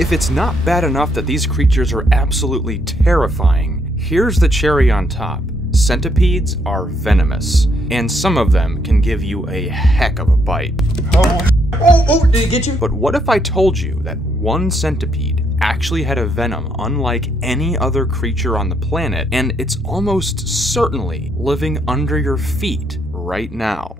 If it's not bad enough that these creatures are absolutely terrifying, here's the cherry on top. Centipedes are venomous, and some of them can give you a heck of a bite. Oh, oh, oh, did it get you? But what if I told you that one centipede actually had a venom unlike any other creature on the planet, and it's almost certainly living under your feet right now?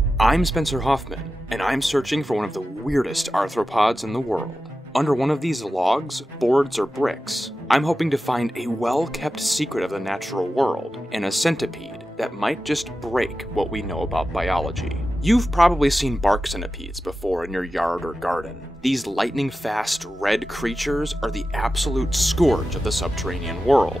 I'm Spencer Hoffman, and I'm searching for one of the weirdest arthropods in the world. Under one of these logs, boards, or bricks, I'm hoping to find a well kept secret of the natural world and a centipede that might just break what we know about biology. You've probably seen bark centipedes before in your yard or garden. These lightning fast red creatures are the absolute scourge of the subterranean world,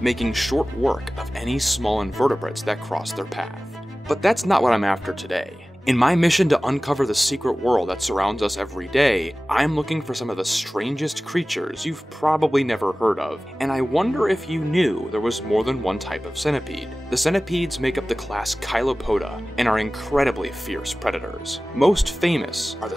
making short work of any small invertebrates that cross their path. But that's not what I'm after today. In my mission to uncover the secret world that surrounds us every day, I'm looking for some of the strangest creatures you've probably never heard of, and I wonder if you knew there was more than one type of centipede. The centipedes make up the class Chilopoda and are incredibly fierce predators. Most famous are the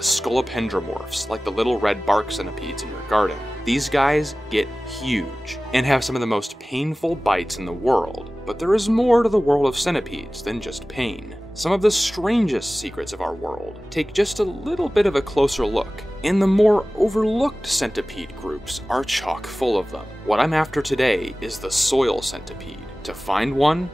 scolopendromorphs, like the little red bark centipedes in your garden. These guys get huge and have some of the most painful bites in the world, but there is more to the world of centipedes than just pain. Some of the strangest secrets of our world take just a little bit of a closer look, and the more overlooked centipede groups are chock full of them. What I'm after today is the soil centipede. To find one,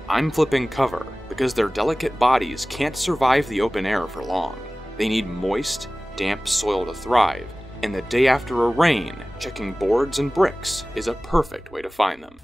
I'm flipping cover, because their delicate bodies can't survive the open air for long. They need moist, damp soil to thrive, and the day after a rain, checking boards and bricks is a perfect way to find them.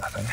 Nothing.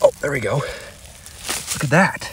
Oh, there we go. Look at that.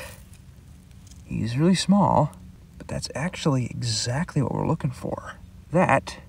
He's really small, but that's actually exactly what we're looking for. That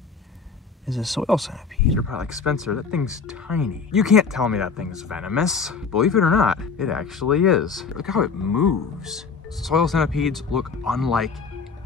is a soil centipede. You're probably like, Spencer, that thing's tiny. You can't tell me that thing's venomous. Believe it or not, it actually is. Look how it moves. Soil centipedes look unlike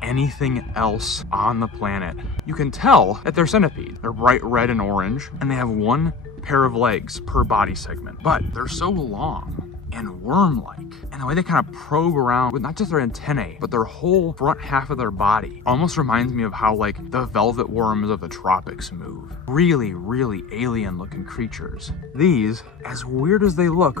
anything else on the planet. You can tell that they're centipedes. They're bright red and orange, and they have one pair of legs per body segment, but they're so long and worm-like. And the way they kind of probe around with not just their antennae, but their whole front half of their body almost reminds me of how like the velvet worms of the tropics move. Really, really alien looking creatures. These, as weird as they look,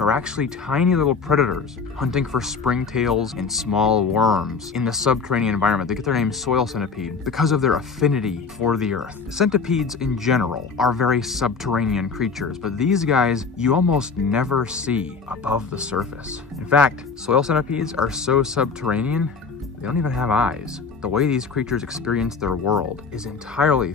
are actually tiny little predators hunting for springtails and small worms in the subterranean environment. They get their name soil centipede because of their affinity for the earth. Centipedes in general are very subterranean creatures, but these guys you almost never see above the surface. In fact, soil centipedes are so subterranean, they don't even have eyes. The way these creatures experience their world is entirely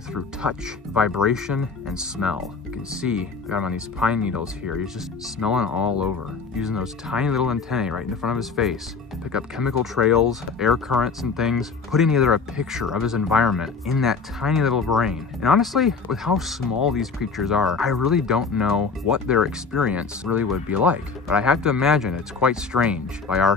through touch, vibration, and smell. You can see, I got him on these pine needles here. He's just smelling all over, using those tiny little antennae right in the front of his face to pick up chemical trails, air currents, and things, putting together a picture of his environment in that tiny little brain. And honestly, with how small these creatures are, I really don't know what their experience really would be like. But I have to imagine it's quite strange by our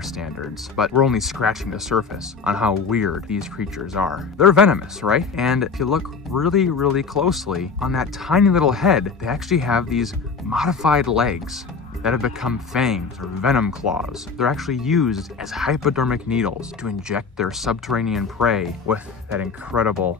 standards, but we're only scratching the surface on how weird these creatures are. They're venomous, right? And if you look really, really closely on that tiny little head, they actually have these modified legs that have become fangs or venom claws. They're actually used as hypodermic needles to inject their subterranean prey with that incredible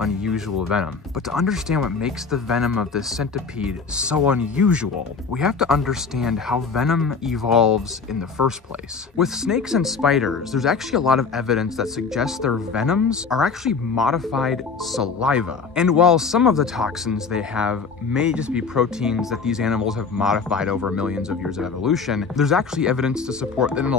unusual venom. But to understand what makes the venom of this centipede so unusual, we have to understand how venom evolves in the first place. With snakes and spiders, there's actually a lot of evidence that suggests their venoms are actually modified saliva. And while some of the toxins they have may just be proteins that these animals have modified over millions of years of evolution, there's actually evidence to support that in a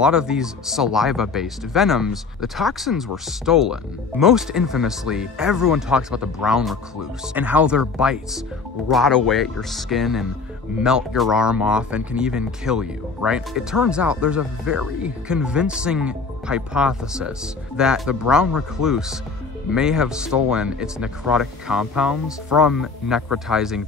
lot of these saliva-based venoms, the toxins were stolen. Most infamously, everyone talks about the brown recluse and how their bites rot away at your skin and melt your arm off and can even kill you, right? It turns out there's a very convincing hypothesis that the brown recluse may have stolen its necrotic compounds from necrotizing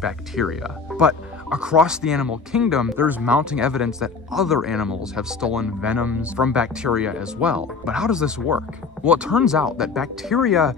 bacteria. But Across the animal kingdom, there's mounting evidence that other animals have stolen venoms from bacteria as well. But how does this work? Well, it turns out that bacteria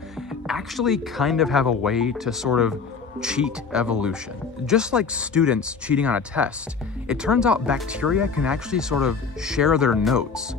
actually kind of have a way to sort of cheat evolution. Just like students cheating on a test, it turns out bacteria can actually sort of share their notes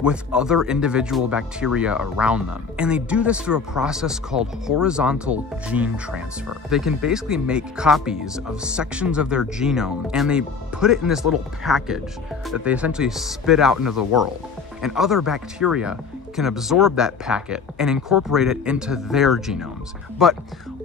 with other individual bacteria around them. And they do this through a process called horizontal gene transfer. They can basically make copies of sections of their genome and they put it in this little package that they essentially spit out into the world. And other bacteria can absorb that packet and incorporate it into their genomes. But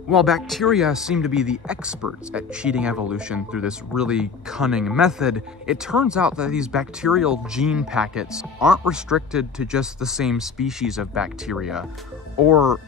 while bacteria seem to be the experts at cheating evolution through this really cunning method, it turns out that these bacterial gene packets aren't restricted to just the same species of bacteria or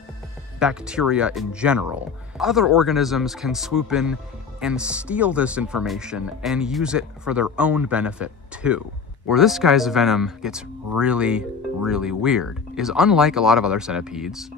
bacteria in general. Other organisms can swoop in and steal this information and use it for their own benefit too. Where this guy's venom gets really, really weird is unlike a lot of other centipedes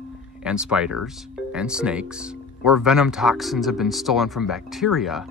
and spiders and snakes where venom toxins have been stolen from bacteria,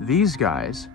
these guys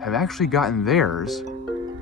have actually gotten theirs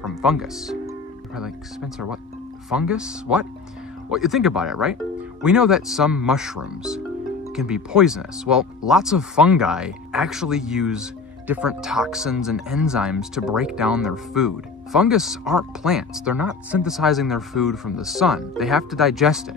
from fungus. You're like, Spencer, what? Fungus? What? Well, you think about it, right? We know that some mushrooms can be poisonous. Well, lots of fungi actually use different toxins and enzymes to break down their food. Fungus aren't plants. They're not synthesizing their food from the sun. They have to digest it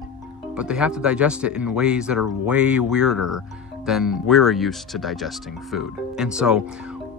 but they have to digest it in ways that are way weirder than we're used to digesting food. And so,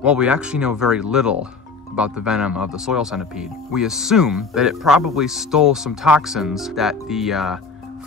while we actually know very little about the venom of the soil centipede, we assume that it probably stole some toxins that the uh,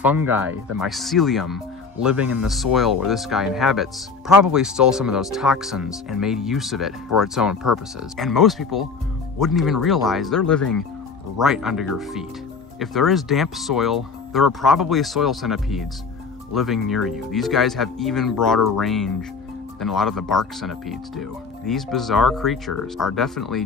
fungi, the mycelium, living in the soil where this guy inhabits, probably stole some of those toxins and made use of it for its own purposes. And most people wouldn't even realize they're living right under your feet. If there is damp soil there are probably soil centipedes living near you. These guys have even broader range than a lot of the bark centipedes do. These bizarre creatures are definitely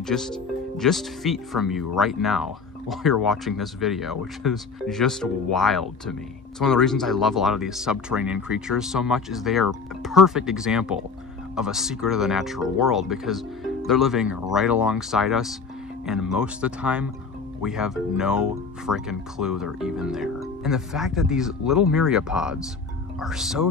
just just feet from you right now while you're watching this video, which is just wild to me. It's one of the reasons I love a lot of these subterranean creatures so much is they are a perfect example of a secret of the natural world because they're living right alongside us and most of the time we have no freaking clue they're even there. And the fact that these little myriapods are so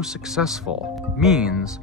successful means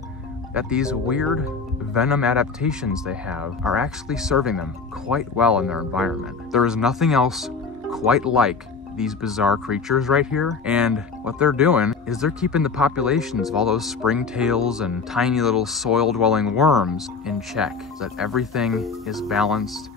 that these weird venom adaptations they have are actually serving them quite well in their environment. There is nothing else quite like these bizarre creatures right here. And what they're doing is they're keeping the populations of all those springtails and tiny little soil dwelling worms in check so that everything is balanced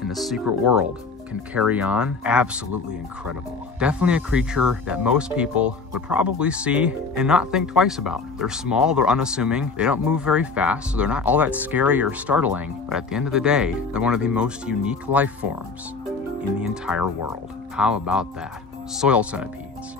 in the secret world can carry on, absolutely incredible. Definitely a creature that most people would probably see and not think twice about. They're small, they're unassuming, they don't move very fast, so they're not all that scary or startling, but at the end of the day, they're one of the most unique life forms in the entire world. How about that? Soil centipedes.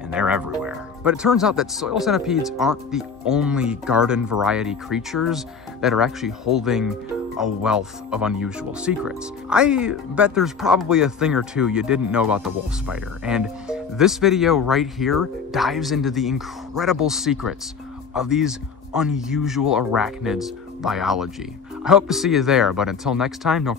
And they're everywhere. But it turns out that soil centipedes aren't the only garden variety creatures that are actually holding a wealth of unusual secrets. I bet there's probably a thing or two you didn't know about the wolf spider, and this video right here dives into the incredible secrets of these unusual arachnids biology. I hope to see you there, but until next time, don't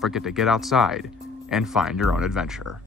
forget to get outside and find your own adventure.